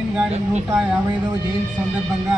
యాభై యాభైదవ జయంతి సందర్భంగా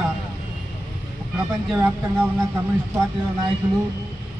ప్రపంచవ్యాప్తంగా ఉన్న కమ్యూనిస్ట్ పార్టీల నాయకులు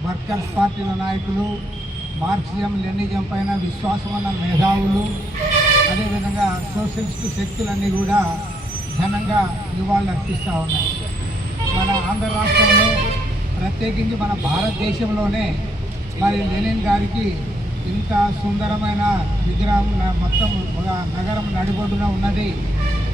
వర్కర్స్ పార్టీల నాయకులు మార్క్సిజం లెనిజం పైన విశ్వాసం ఉన్న మేధావులు అదేవిధంగా సోషలిస్టు శక్తులన్నీ కూడా ఘనంగా నివాళులు అర్పిస్తూ ఉన్నాయి. మన ఆంధ్ర రాష్ట్రంలో ప్రత్యేకించి మన భారతదేశంలోనే మరి లెనిన్ గారికి ఇంత సుందరమైన విగ్రహం మొత్తం నగరం నడిబొడ్డున ఉన్నది.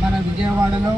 మన విజయవాడలో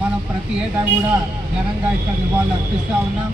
మనం ప్రతి ఏటా కూడా ఘనంగా ఇక్కడ నివాళులు అర్పిస్తూ ఉన్నాం.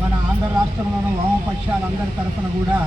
మన ఆంధ్ర రాష్ట్రంలోని వామపక్షాలందరి తరఫున కూడా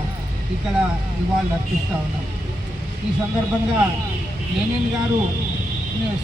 ఇక్కడ నివాళులు అర్పిస్తూ ఉన్నాం. ఈ సందర్భంగా లెనిన్ గారు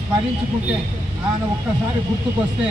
స్మరించుకుంటే ఆయన ఒక్కసారి గుర్తుకొస్తే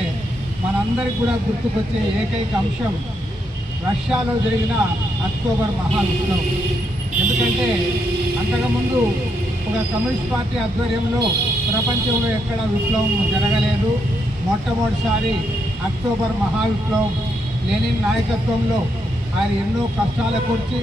మనందరికి కూడా గుర్తుకొచ్చే ఏకైక అంశం రష్యాలో జరిగిన అక్టోబర్ మహా ఉత్సవం ఎందుకంటే అంతకుముందు ఒక కమ్యూనిస్ట్ పార్టీ ఆధ్వర్యంలో ప్రపంచంలో ఎక్కడ విప్లవం జరగలేదు. మొట్టమొదటిసారి అక్టోబర్ మహా విప్లవం లెనిన్ నాయకత్వంలో ఆయన ఎన్నో కష్టాలు కూర్చి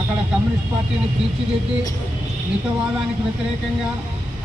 అక్కడ కమ్యూనిస్ట్ పార్టీని తీర్చిదిద్ది మితవాదానికి వ్యతిరేకంగా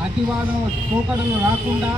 అతివాదం పోకడలు రాకుండా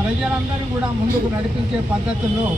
ప్రజలందరూ కూడా ముందుకు నడిపించే పద్ధతుల్లో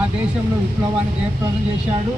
ఆ దేశంలో విప్లవాన్ని జయప్రదం చేశాడు.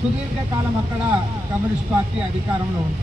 సుదీర్ఘకాలం అక్కడ కమ్యూనిస్ట్ పార్టీ అధికారంలో ఉంది.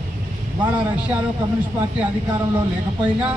ఇవాళ రష్యాలో కమ్యూనిస్ట్ పార్టీ అధికారంలో లేకపోయినా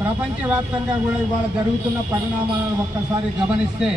ప్రపంచవ్యాప్తంగా కూడా ఇవాళ జరుగుతున్న పరిణామాలను ఒక్కసారి గమనిస్తే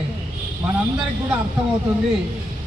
మనందరికి కూడా అర్థమవుతుంది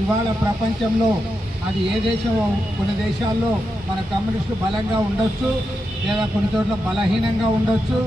ఇవాళ ప్రపంచంలో అది ఏ దేశం కొన్ని దేశాల్లో మన కమ్యూనిస్టులు బలంగా ఉండొచ్చు లేదా కొన్ని చోట్ల బలహీనంగా ఉండొచ్చు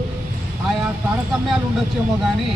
ఆయా తారతమ్యాలు ఉండొచ్చేమో కానీ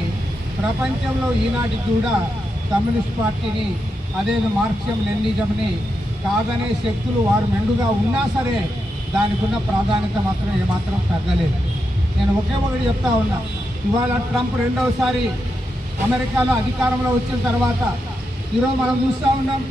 ప్రపంచంలో ఈనాటికి కూడా కమ్యూనిస్ట్ పార్టీని అదే మార్క్సియం లెన్నిజంని కాదనే శక్తులు వారు మెండుగా ఉన్నా సరే దానికి ఉన్న ప్రాధాన్యత మాత్రం ఏమాత్రం తగ్గలేదు. నేను ఒకే ఒకటి చెప్తా ఉన్నా. ఇవాళ ట్రంప్ రెండవసారి అమెరికాలో అధికారంలో వచ్చిన తర్వాత ఈరోజు మనం చూస్తూ ఉన్నాం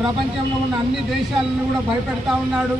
ప్రపంచంలో ఉన్న అన్ని దేశాలను కూడా భయపెడతా ఉన్నాడు.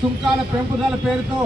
సుంకాల పెంపుదల పేరుతో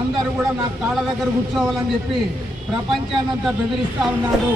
అందరూ కూడా నా కాళ్ళ దగ్గర కూర్చోవాలని చెప్పి ప్రపంచాన్నంతా బెదిరిస్తూ ఉన్నాడు.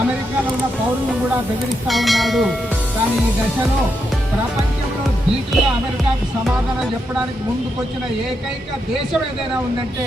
అమెరికాలో ఉన్న పౌరులను కూడా బెదిరిస్తూ ఉన్నాడు. కానీ ఈ దశలో ప్రపంచ సమాధానం చెప్పడానికి ముందుకొచ్చిన ఏకైక దేశం ఏదైనా ఉందంటే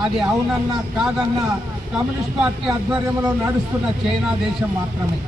అది అవునన్నా కాదన్నా కమ్యూనిస్ట్ పార్టీ ఆధ్వర్యంలో నడుస్తున్న చైనా దేశం మాత్రమే.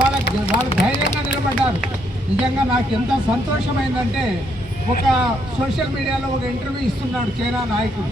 వాళ్ళ వాళ్ళు ధైర్యంగా నిలబడ్డారు. నిజంగా నాకు ఎంత సంతోషమైందంటే ఒక సోషల్ మీడియాలో ఒక ఇంటర్వ్యూ ఇస్తున్నాడు చైనా నాయకుడు.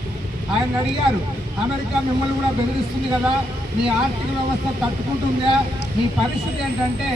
ఆయన అడిగారు అమెరికా మిమ్మల్ని కూడా బెదిరిస్తుంది కదా? మీ ఆర్థిక వ్యవస్థ తట్టుకుంటుందా? మీ పరిస్థితి ఏంటంటే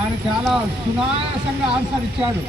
ఆయన చాలా సునాయాసంగా ఆన్సర్ ఇచ్చాడు.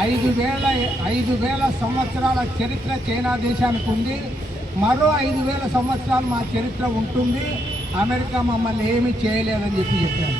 ఐదు వేల ఐదు వేల సంవత్సరాల చరిత్ర చైనా దేశానికి ఉంది. మరో ఐదు వేల సంవత్సరాలు మా చరిత్ర ఉంటుంది. అమెరికా మమ్మల్ని ఏమీ చేయలేదని చెప్పి చెప్పారు.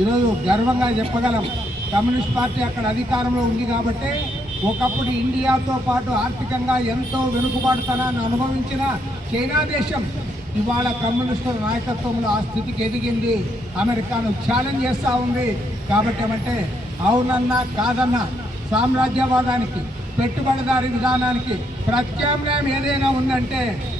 ఈరోజు గర్వంగా చెప్పగలం. కమ్యూనిస్ట్ పార్టీ అక్కడ అధికారంలో ఉంది కాబట్టి ఒకప్పుడు ఇండియాతో పాటు ఆర్థికంగా ఎంతో వెనుకబాటుతనాన్ని అనుభవించిన చైనా దేశం ఇవాళ కమ్యూనిస్టుల నాయకత్వంలో ఆ స్థితికి ఎదిగింది. అమెరికాను ఛాలెంజ్ చేస్తూ ఉంది. కాబట్టి ఏమంటే అవునన్నా కాదన్నా సామ్రాజ్యవాదానికి పెట్టుబడిదారి విధానానికి ప్రత్యామ్నాయం ఏదైనా ఉందంటే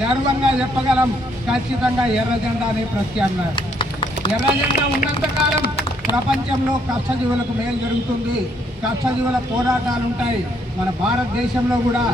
గర్వంగా చెప్పగలం. ఖచ్చితంగా ఎర్ర జెండానే ప్రత్యామ్నాయం. ఎర్ర జెండా ఉన్నంతకాలం ప్రపంచంలో కష్టజీవులకు మేలు జరుగుతుంది. కష్టజీవుల పోరాటాలు ఉంటాయి మన భారతదేశంలో కూడా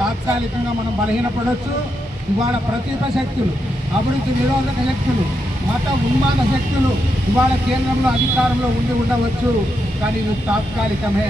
తాత్కాలికంగా మనం బలహీనపడవచ్చు ఇవాళ ప్రతిభ శక్తులు అభివృద్ధి నిరోధక శక్తులు మత ఉన్మాద శక్తులు ఇవాళ కేంద్రంలో అధికారంలో ఉండి ఉండవచ్చు. కానీ ఇది తాత్కాలికమే.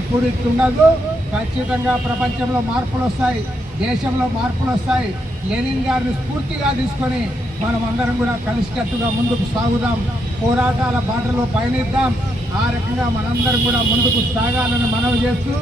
ఎప్పుడు ఇట్లుండదు ఖచ్చితంగా ప్రపంచంలో మార్పులు వస్తాయి దేశంలో మార్పులు వస్తాయి లెనిన్ గారిని స్ఫూర్తిగా తీసుకొని మనం అందరం కూడా కలిసికట్టుగా ముందుకు సాగుదాం. పోరాటాల బాటలో పయనిద్దాం. ఆ రకంగా మనందరం కూడా ముందుకు సాగాలని మనవి చేస్తూ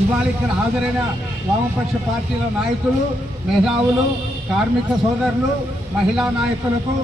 ఇవాళ ఇక్కడ హాజరైన వామపక్ష పార్టీల నాయకులు మేధావులు కార్మిక సోదరులు మహిళా నాయకులకు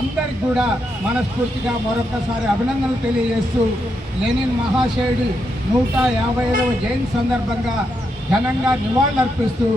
అందరికి కూడా మనస్ఫూర్తిగా మరొకసారి అభినందనలు తెలియజేస్తూ లెనిన్ మహాశయుడి నూట యాభై ఐదవ జయంతి సందర్భంగా ఘనంగా నివాళులర్పిస్తూ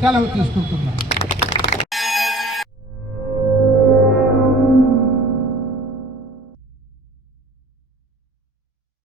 సెలవు తీసుకుంటున్నాను